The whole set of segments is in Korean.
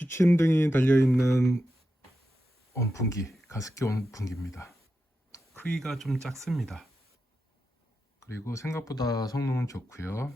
시침등이 달려있는 온풍기, 가습기 온풍기입니다. 크기가 좀 작습니다. 그리고 생각보다 성능은 좋고요.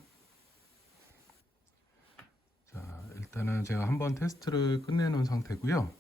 자, 일단은 제가 한번 테스트를 끝내놓은 상태고요.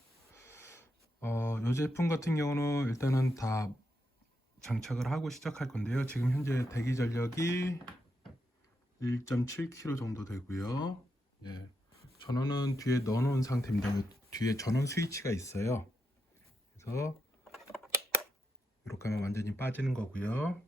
어, 이 제품 같은 경우는 일단은 다 장착을 하고 시작할 건데요. 지금 현재 대기 전력이 1.7kg 정도 되고요. 예. 전원은 뒤에 넣어놓은 상태입니다. 뒤에 전원 스위치가 있어요. 그래서 이렇게 하면 완전히 빠지는 거고요.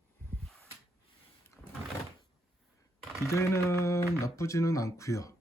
디자인은 나쁘지는 않고요.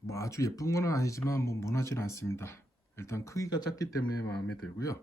뭐 아주 예쁜 건 아니지만 뭐 모나지는 않습니다. 일단 크기가 작기 때문에 마음에 들고요.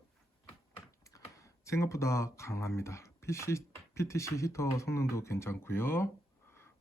생각보다 강합니다. PC, PTC 히터 성능도 괜찮고요.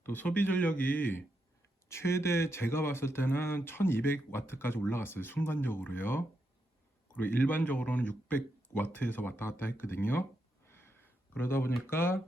또 소비 전력이 최대 제가 봤을 때는 1200와트까지 올라갔어요. 순간적으로요. 그리고 일반적으로는 600와트에서 왔다 갔다 했거든요. 그러다 보니까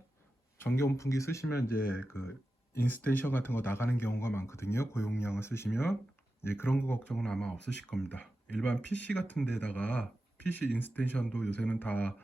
전기 온풍기 쓰시면 이제 그 인스테이션 같은 거 나가는 경우가 많거든요. 고용량을 쓰시면 예, 그런 거 걱정은 아마 없으실 겁니다. 일반 PC 같은 데다가 PC 인스테이션도 요새는 다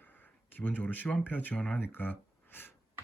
기본적으로 10A 지원하니까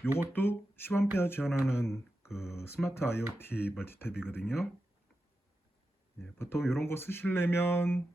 요것도 10A 지원하는 그 스마트 IoT 멀티탭이거든요. 예, 보통 이런 거 쓰시려면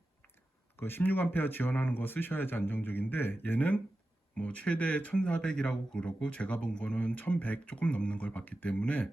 그 16A 지원하는 거 쓰셔야지 안정적인데 얘는 뭐 최대 1400이라고 그러고 제가 본 거는 1100 조금 넘는 걸 봤기 때문에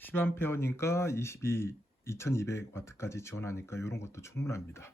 10A니까 22 2200W까지 지원하니까 이런 것도 충분합니다.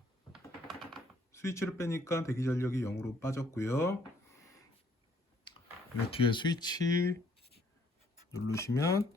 스위치를 빼니까 대기 전력이 0으로 빠졌고요. 이 뒤에 스위치 누르시면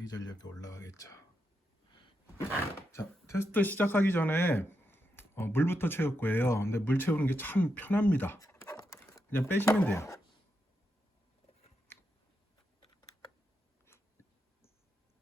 대기 전력이 올라가겠죠. 자, 테스트 시작하기 전에 어, 물부터 채울 거예요. 근데 물 채우는 게 참 편합니다. 그냥 빼시면 돼요.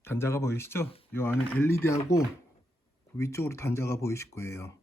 단자가 보이시죠? 이 안에 LED하고 그 위쪽으로 단자가 보이실 거예요.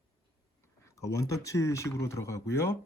그러니까 원터치식으로 들어가고요.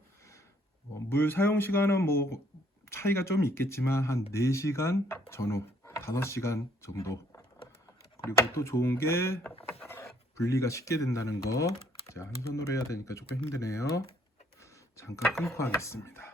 어, 물 사용 시간은 뭐 차이가 좀 있겠지만 한 4시간 전후 5시간 정도. 그리고 또 좋은 게 분리가 쉽게 된다는 거. 자, 한 손으로 해야 되니까 조금 힘드네요. 잠깐 끊고 하겠습니다.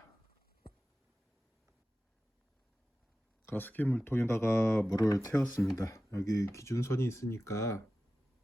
가스기 물통에다가 물을 태웠습니다. 여기 기준선이 있으니까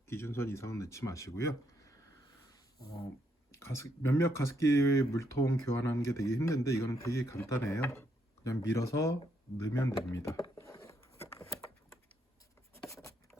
기준선 이상은 넣지 마시고요. 어, 가스, 몇몇 가습기 물통 교환하는 게 되게 힘든데 이거는 되게 간단해요. 그냥 밀어서 넣으면 됩니다.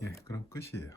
예, 그럼 끝이에요.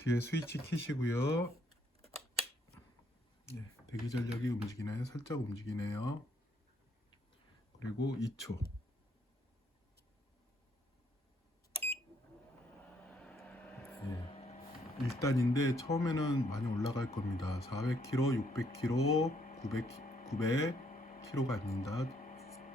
뒤에 스위치 키시고요. 예, 대기 전력이 움직이나요? 살짝 움직이네요. 그리고 2초. 예. 1단인데 처음에는 많이 올라갈 겁니다. 400kg, 600kg, 900, 900kg가 아닙니다.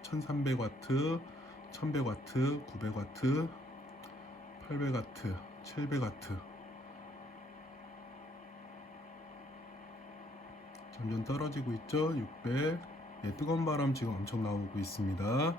1300W, 1100W, 900W, 800W, 700W. 점점 떨어지고 있죠. 600. 예, 뜨거운 바람 지금 엄청 나오고 있습니다.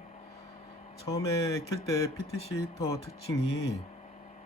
처음에 킬 때 PTC 히터 특징이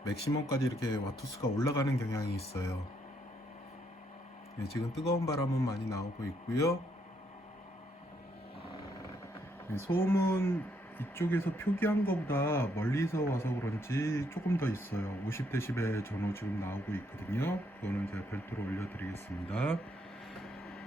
맥시멈까지 이렇게 와트수가 올라가는 경향이 있어요. 네, 지금 뜨거운 바람은 많이 나오고 있고요. 네, 소음은 이쪽에서 표기한 것보다 멀리서 와서 그런지 조금 더 있어요. 50dB 전후 지금 나오고 있거든요. 그거는 제가 별도로 올려드리겠습니다.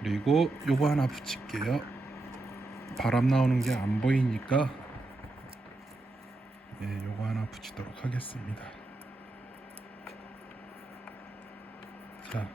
그리고 요거 하나 붙일게요. 바람 나오는 게 안 보이니까 예, 요거 하나 붙이도록 하겠습니다. 자,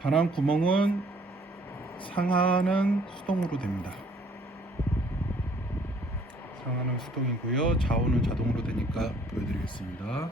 바람 구멍은 상하는 수동으로 됩니다. 상하는 수동이고요. 좌우는 자동으로 되니까 보여드리겠습니다.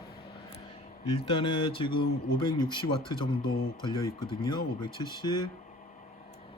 일단은 지금 560와트 정도 걸려 있거든요. 570.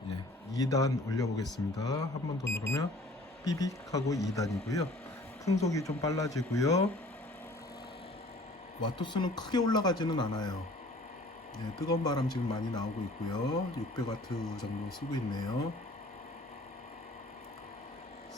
예, 2단 올려보겠습니다. 한 번 더 누르면 삐빅 하고 2단이고요. 풍속이 좀 빨라지고요. 와트수는 크게 올라가지는 않아요. 네, 뜨거운 바람 지금 많이 나오고 있고요. 600와트 정도 쓰고 있네요.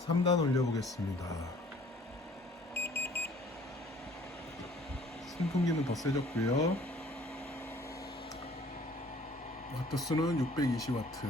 3단 올려보겠습니다. 선풍기는 더 세졌고요. 와트수는 620와트.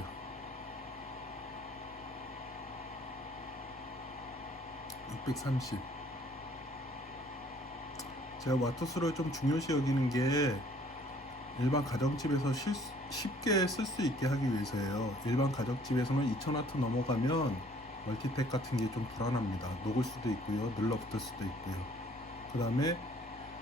(630) 제가 와트수를 좀 중요시 여기는 게 일반 가정집에서 실- 쉽게 쓸 수 있게 하기 위해서예요. 일반 가정집에서는 2000와트 넘어가면 멀티탭 같은 게 좀 불안합니다. 녹을 수도 있고요. 눌러붙을 수도 있고요. 그 다음에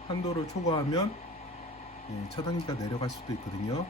한도를 초과하면 예, 차단기가 내려갈 수도 있거든요.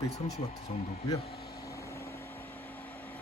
630와트 정도고요.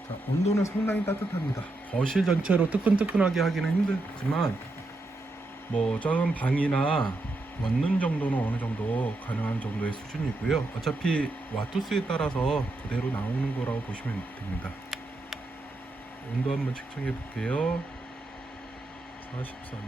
자, 온도는 상당히 따뜻합니다. 거실 전체로 뜨끈뜨끈하게 하기는 힘들지만 뭐 작은 방이나 원룸 정도는 어느 정도 가능한 정도의 수준이고요. 어차피 와트수에 따라서 그대로 나오는 거라고 보시면 됩니다. 온도 한번 측정해 볼게요. 44,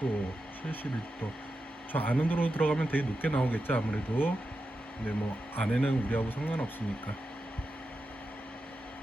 67도, 71도. 저 안으로 들어가면 되게 높게 나오겠죠, 아무래도. 근데 뭐 안에는 우리하고 상관없으니까.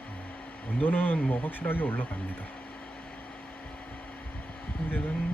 음, 온도는 뭐 확실하게 올라갑니다. 현재는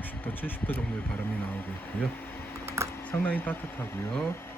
60도, 70도 정도의 바람이 나오고 있고요. 상당히 따뜻하고요.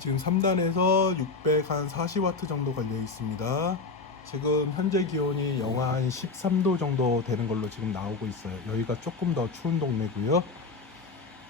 지금 3단에서 640W 정도 걸려 있습니다. 지금 현재 기온이 영하 한 13도 정도 되는 걸로 지금 나오고 있어요. 여기가 조금 더 추운 동네고요.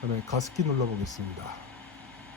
그다음에 가습기 눌러 보겠습니다.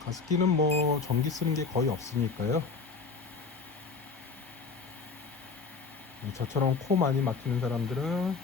가습기는 뭐 전기 쓰는 게 거의 없으니까요. 저처럼 코 많이 막히는 사람들은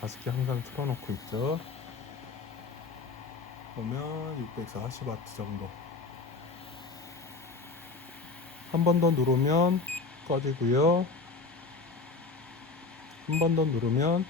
가습기 항상 틀어놓고 있죠. 보면 640W 정도. 한 번 더 누르면 꺼지고요. 한 번 더 누르면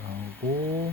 나오고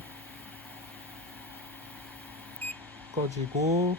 꺼지고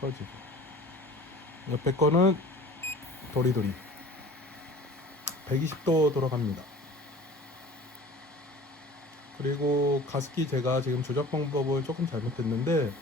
꺼지고 옆에 거는 도리도리. 120도 돌아갑니다. 그리고 가습기 제가 지금 조작 방법을 조금 잘못했는데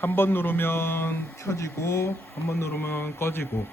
한 번 누르면 켜지고 한 번 누르면 꺼지고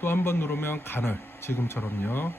또 한 번 누르면 가늘 지금처럼요.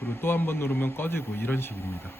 그리고 또 한 번 누르면 꺼지고 이런 식입니다.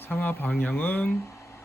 상하 방향은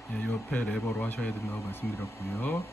예, 옆에 레버로 하셔야 된다고 말씀드렸고요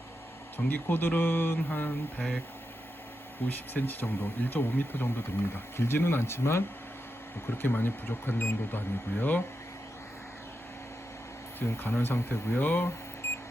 전기 코드는 한 150cm 정도 1.5m 정도 됩니다 길지는 않지만 뭐 그렇게 많이 부족한 정도도 아니고요. 지금 가는 상태고요.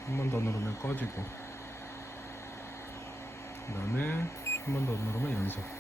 한 번 더 누르면 꺼지고 그 다음에 한 번 더 누르면 연속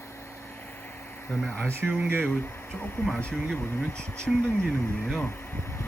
그 다음에 아쉬운 게 요- 조금 아쉬운 게 뭐냐면 취침등 기능이에요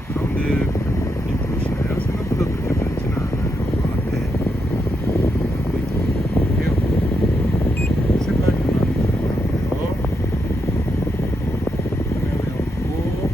가운데 불이 보이시나요? 생각보다 그렇게 밝지는 않아요 앞에 보이고요 색깔 변화는 가능하고요 카메라 없고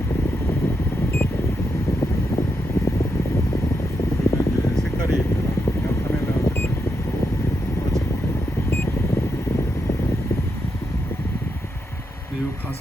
그러면 이제 색깔이 변하거든요 카메라 꺼지고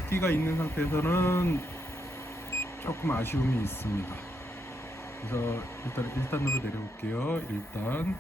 가습기가 있는 상태에서는 조금 아쉬움이 있습니다. 그래서 일단 1단으로 내려볼게요. 일단.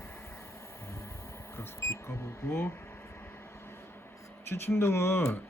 가습기 꺼보고. 취침등은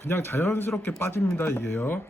그냥 자연스럽게 빠집니다 이게요.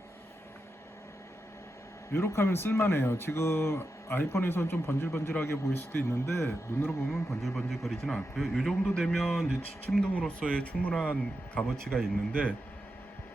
이렇게 하면 쓸만해요. 지금 아이폰에선 좀 번질번질하게 보일 수도 있는데 눈으로 보면 번질번질거리지는 않고요. 이 정도 되면 이제 취침등으로서의 충분한 값어치가 있는데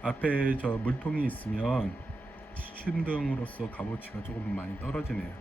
앞에 저 물통이 있으면 취침등으로서 값어치가 조금 많이 떨어지네요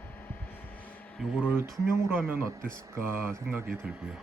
요거를 투명으로 하면 어땠을까 생각이 들고요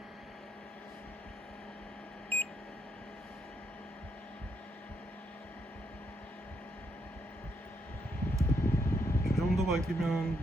이 정도 밝히면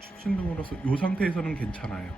칩신등으로서 이 상태에서는 괜찮아요.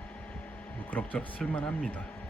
뭐 그럭저럭 쓸만합니다.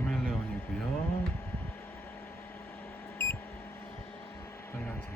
카멜레온이고요. 빨간색.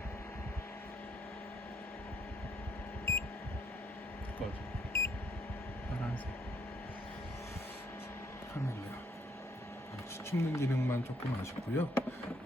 꺼져. 파란색. 카멜레온. 아, 수축는 기능만 조금 아쉽고요.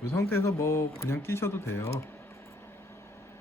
이 상태에서 뭐 그냥 끼셔도 돼요.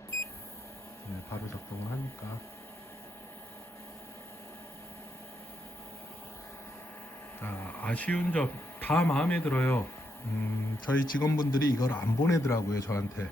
네, 바로 작동을 하니까. 자, 아쉬운 점 다 마음에 들어요. 음, 저희 직원분들이 이걸 안 보내더라고요, 저한테.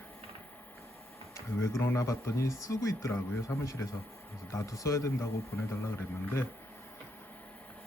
왜 그러나 봤더니 쓰고 있더라고요, 사무실에서. 그래서 나도 써야 된다고 보내달라 그랬는데,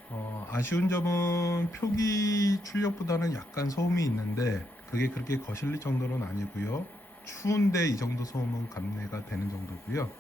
어, 아쉬운 점은 표기 출력보다는 약간 소음이 있는데, 그게 그렇게 거실릴 정도는 아니고요. 추운데 이 정도 소음은 감내가 되는 정도고요.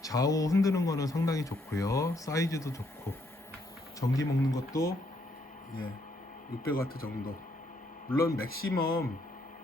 좌우 흔드는 거는 상당히 좋고요. 사이즈도 좋고, 전기 먹는 것도 예, 600와트 정도. 물론 맥시멈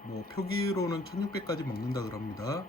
뭐 표기로는 1600까지 먹는다 그럽니다.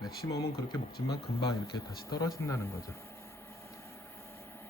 맥시멈은 그렇게 먹지만 금방 이렇게 다시 떨어진다는 거죠.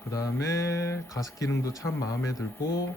그 다음에 가스 기능도 참 마음에 들고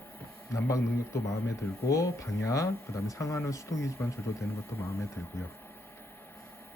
난방 능력도 마음에 들고 방향 그 다음에 상하는 수동이지만 조절되는 것도 마음에 들고요.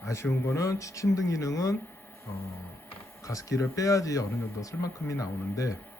아쉬운 거는 취침 등 기능은 어, 가습기를 빼야지 어느 정도 쓸 만큼이 나오는데 또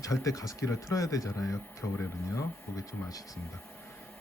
잘 때 가습기를 틀어야 되잖아요 겨울에는요. 그게 좀 아쉽습니다.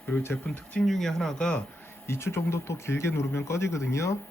그리고 제품 특징 중에 하나가 2초 정도 또 길게 누르면 꺼지거든요.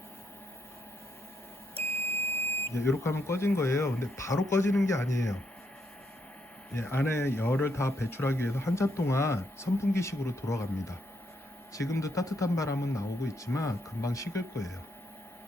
예, 이렇게 하면 꺼진 거예요. 근데 바로 꺼지는 게 아니에요. 예, 안에 열을 다 배출하기 위해서 한참 동안 선풍기식으로 돌아갑니다. 지금도 따뜻한 바람은 나오고 있지만 금방 식을 거예요.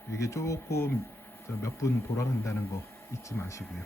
이게 조금 몇 분 돌아간다는 거 잊지 마시고요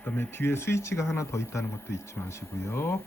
그다음에 뒤에 스위치가 하나 더 있다는 것도 잊지 마시고요.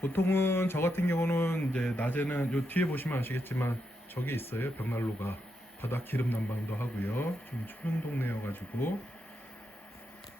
보통은 저 같은 경우는 이제 낮에는 요 뒤에 보시면 아시겠지만 저기 있어요 벽난로가 바닥 기름 난방도 하고요. 좀 추운 동네여가지고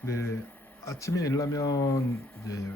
네 아침에 일하면 이제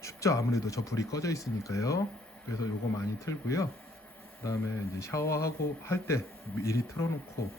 춥죠 아무래도 저 불이 꺼져 있으니까요. 그래서 요거 많이 틀고요. 그다음에 이제 샤워하고 할 때 미리 틀어놓고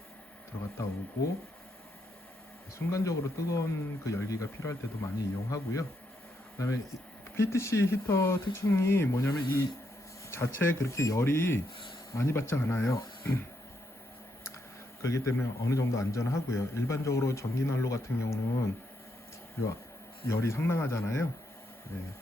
들어갔다 오고 순간적으로 뜨거운 그 열기가 필요할 때도 많이 이용하고요. 그다음에 이 PTC 히터 특징이 뭐냐면 이 자체에 그렇게 열이 많이 받지 않아요. 그렇기 때문에 어느 정도 안전하고요. 일반적으로 전기 난로 같은 경우는 요 열이 상당하잖아요. 네.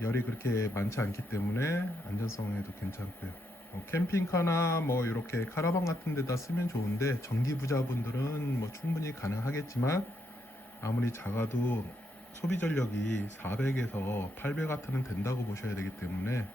열이 그렇게 많지 않기 때문에 안전성에도 괜찮고요. 뭐 캠핑카나 뭐 이렇게 카라반 같은 데다 쓰면 좋은데 전기 부자분들은 뭐 충분히 가능하겠지만 아무리 작아도 소비 전력이 400에서 800와트는 된다고 보셔야 되기 때문에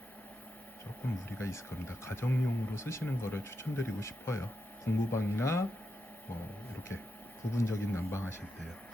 조금 무리가 있을 겁니다. 가정용으로 쓰시는 거를 추천드리고 싶어요. 공부방이나 뭐 이렇게 부분적인 난방하실 때요.